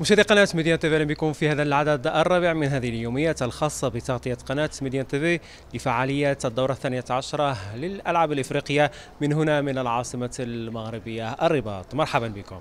مشاهدي قناة ميدي 1 تيفي أهلا بكم في هذا العدد الرابع من هذه اليوميات الخاصة بتغطية قناة ميدي 1 تيفي لفعاليات الدورة الثانية عشرة للألعاب الإفريقية من هنا من العاصمة المغربية الرباط. مرحبا بكم.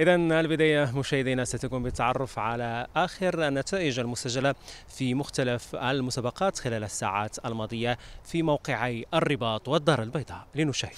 إذا البداية مشاهدينا ستكون بالتعرف على آخر النتائج المسجلة في مختلف المسابقات خلال الساعات الماضية في موقعي الرباط والدار البيضاء. لنشاهد.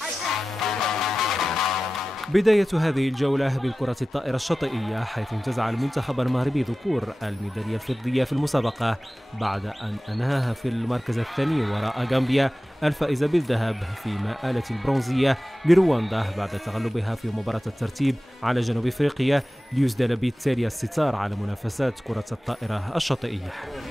بداية هذه الجولة بالكرة الطائرة الشاطئية حيث انتزع المنتخب المغربي ذكور الميدالية الفضية في المسابقة بعد أن أنهاها في المركز الثاني وراء غامبيا الفائزة بالذهب في مآلة البرونزية لرواندا بعد تغلبها في مباراة الترتيب على جنوب إفريقيا ليسدل بالتالي الستار على منافسات كرة الطائرة الشاطئية.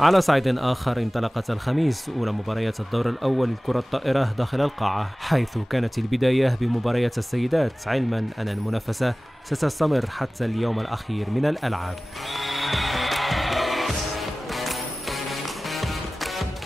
على صعيد آخر انطلقت الخميس أولى مباريات الدور الأول لكرة الطائرة داخل القاعة حيث كانت البداية بمباريات السيدات علما أن المنافسة ستستمر حتى اليوم الأخير من الألعاب.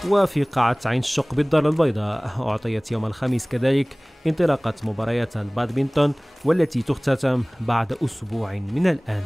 وفي قاعة عين الشق بالدار البيضاء أعطيت يوم الخميس كذلك انطلاقة مباريات البادمنتون والتي تختتم بعد أسبوع من الآن.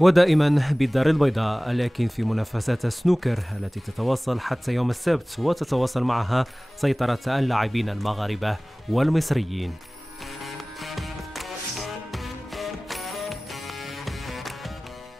ودائما بالدار البيضاء لكن في منافسات السنوكر التي تتواصل حتى يوم السبت وتتواصل معها سيطرة اللاعبين المغاربة والمصريين.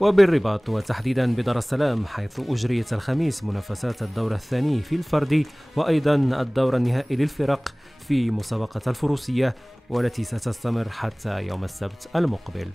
وبالرباط وتحديدا بدار السلام حيث أجريت الخميس منافسات الدور الثاني في الفردي وأيضا الدور النهائي للفرق في مسابقة الفروسية والتي ستستمر حتى يوم السبت المقبل.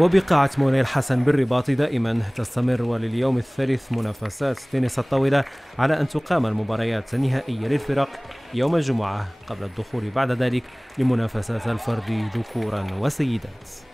وبقاعة مولاي الحسن بالرباط دائما تستمر ولليوم الثالث منافسات تنس الطاولة على أن تقام المباريات النهائية للفرق يوم الجمعة قبل الدخول بعد ذلك لمنافسات الفرد ذكورا وسيدات.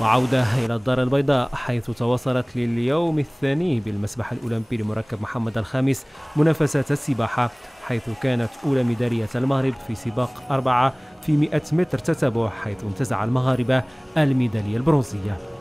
وعودة إلى الدار البيضاء حيث تواصلت لليوم الثاني بالمسبح الأولمبي لمركب محمد الخامس منافسات السباحة حيث كانت أولى ميدالية المغرب في سباق أربعة في 100 متر تتابع حيث انتزع المغاربة الميدالية البرونزية.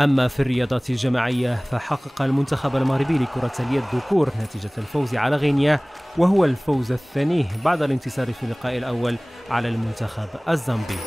أما في الرياضات الجماعية فحقق المنتخب المغربي لكرة اليد ذكور نتيجة الفوز على غينيا وهو الفوز الثاني بعد الانتصار في اللقاء الأول على المنتخب الزامبي.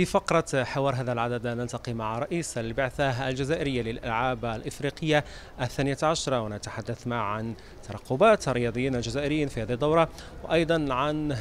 في فقرة حوار هذا العدد نلتقي مع رئيس البعثة الجزائرية للألعاب الإفريقية الثانية عشرة ونتحدث معه عن ترقبات الرياضيين الجزائريين في هذه الدورة وأيضا عن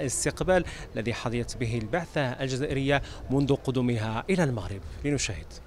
الاستقبال الذي حظيت به البعثة الجزائرية منذ قدومها إلى المغرب. لنشاهد.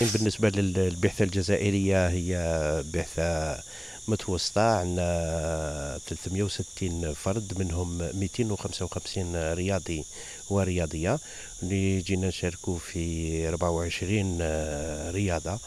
بالنسبة للبعثة الجزائرية هي بعثة متوسطة عندنا 360 فرد منهم 255 رياضي ورياضية. اللي جينا نشاركوا في 24 آه، رياضة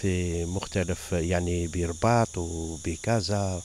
في مختلف يعني برباط وبكازا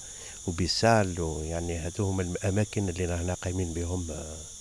وبسال ويعني هذو هما الأماكن اللي رانا قايمين بهم آه،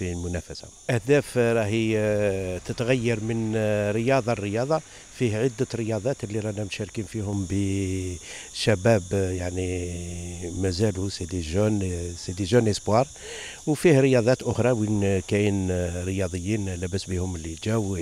في المنافسة. اهداف راهي آه، تتغير من رياضة لرياضة. فيه عدة رياضات اللي رانا مشاركين فيهم بشباب يعني مازالوا c'est des jeunes c'est des jeunes espoirs. وفيه رياضات أخرى وين كاين رياضيين لاباس بهم اللي جاوا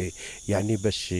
يعني باش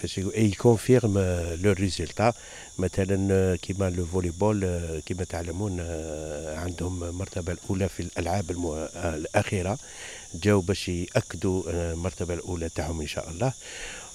كيفاش ي confirme le résultat مثلا كيما le volleyball كيما تعلمون عندهم المرتبه الأولى في الألعاب الأخيرة. جاو باش يأكدوا المرتبه الأولى تاعهم إن شاء الله.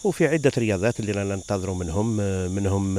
وفي عدة رياضات اللي رانا ننتظروا منهم منهم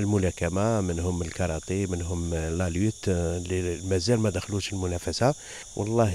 الملاكمة منهم الكاراتيه منهم لاليوت اللي مازال ما دخلوش المنافسة. والله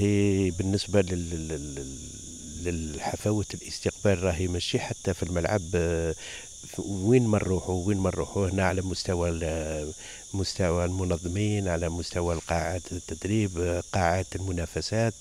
بالنسبة لل للحفاوة الاستقبال راهي ماشي حتى في الملعب وين ما نروحوا وين ما نروحوا هنا على مستوى مستوى المنظمين على مستوى قاعات التدريب قاعات المنافسات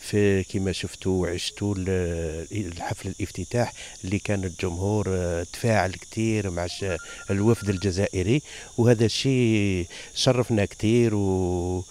في كما شفتوا وعشتوا الحفل الافتتاح اللي كان الجمهور تفاعل كثير مع الوفد الجزائري. وهذا الشيء شرفنا كثير و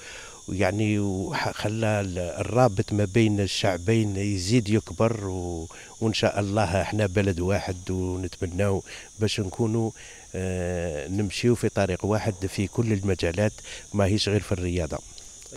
يعني وخلى الرابط ما بين الشعبين يزيد يكبر و... وإن شاء الله إحنا بلد واحد ونتمناو باش نكونوا آه نمشيو في طريق واحد في كل المجالات ماهيش غير في الرياضة.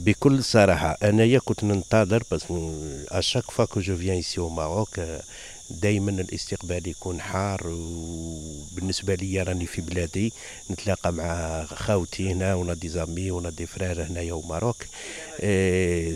بكل صراحة أنايا كنت ننتظر parce que chaque fois que je viens ici au Maroc دائما الاستقبال يكون حار وبالنسبه لي راني في بلادي نتلاقى مع خاوتي هنا ونا دي زامي ونا دي فرير هنايا وماروك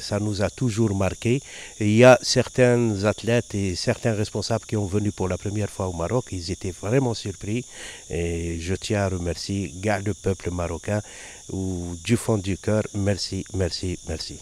سا نوز ا توجور ماركي يا سيغتان اتليت اي سيغتان ريسبونسابل كي اون فوني بور لا بروميير فوا au Maroc ils étaient vraiment surpris et je tiens à remercier gars le peuple marocain ou du fond du cœur merci merci merci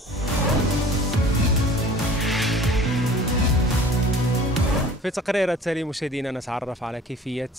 في تقرير التالي مشاهدينا نتعرف على كيفية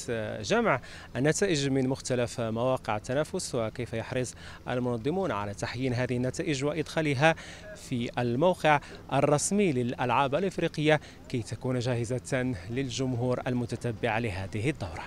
جمع النتائج من مختلف مواقع التنافس وكيف يحرص المنظمون على تحيين هذه النتائج وإدخالها في الموقع الرسمي للألعاب الإفريقية كي تكون جاهزة للجمهور المتتبع لهذه الدورة.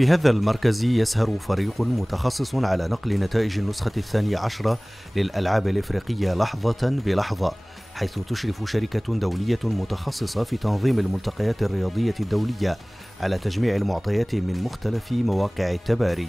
في هذا المركز يسهر فريق متخصص على نقل نتائج النسخة الثانية عشرة للألعاب الإفريقية لحظة بلحظة حيث تشرف شركة دولية متخصصة في تنظيم الملتقيات الرياضية الدولية على تجميع المعطيات من مختلف مواقع التباري.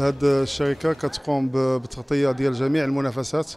هذه الشركة كتقوم بتغطية ديال جميع المنافسات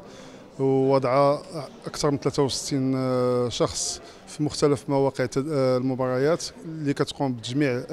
ووضع أكثر من 63 شخص في مختلف مواقع المباريات اللي كتقوم بتجميع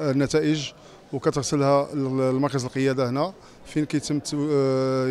النتائج وكترسلها لمركز القيادة هنا. فين كيتم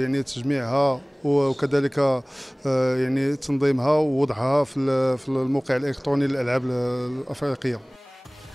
يعني تجميعها وكذلك يعني تنظيمها ووضعها في الموقع الإلكتروني للألعاب الأفريقية.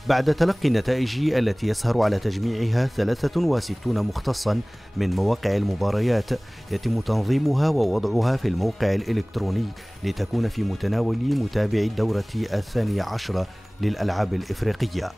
بعد تلقي النتائج التي يسهر على تجميعها 63 مختصا من مواقع المباريات يتم تنظيمها ووضعها في الموقع الإلكتروني لتكون في متناول متابعي الدورة الثانية عشرة للألعاب الإفريقية.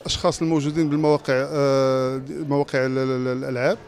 الأشخاص الموجودين بالمواقع مواقع الألعاب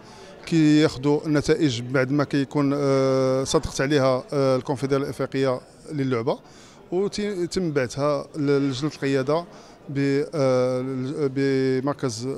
كياخذوا النتائج بعد ما كيكون صدقت عليها الكونفدرالية الإفريقية للعبة ويتم بعثها للجنة القيادة بمركز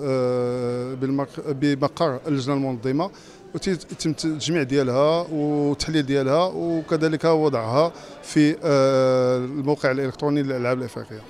بمقر اللجنة المنظمة وتتم التجميع ديالها والتحليل ديالها وكذلك وضعها في الموقع الإلكتروني للألعاب الإفريقية.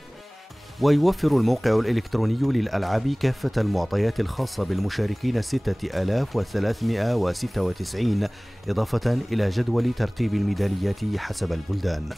ويوفر الموقع الإلكتروني للألعاب كافة المعطيات الخاصة بالمشاركين 6396 إضافة إلى جدول ترتيب الميداليات حسب البلدان.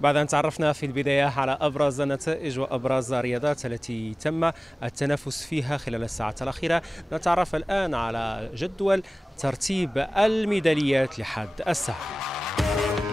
بعد أن تعرفنا في البداية على أبرز النتائج وأبرز الرياضات التي تم التنافس فيها خلال الساعات الأخيرة نتعرف الآن على جدول ترتيب الميداليات لحد الساعة.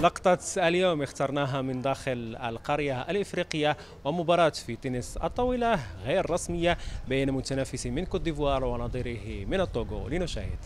لقطة اليوم اخترناها من داخل القرية الإفريقية ومباراة في تنس الطاولة غير رسمية بين متنافس من كوت ديفوار ونظيره من الطوغو لنشاهد.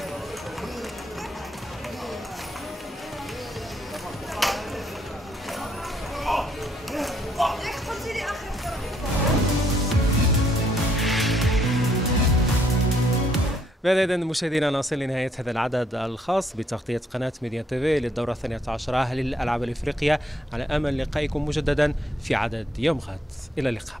بهذا إذن مشاهدينا نصل لنهاية هذا العدد الخاص بتغطية قناة ميديا تيفي للدورة الثانية عشرة للألعاب الإفريقية. على أمل لقائكم مجددا في عدد يوم غد. إلى اللقاء.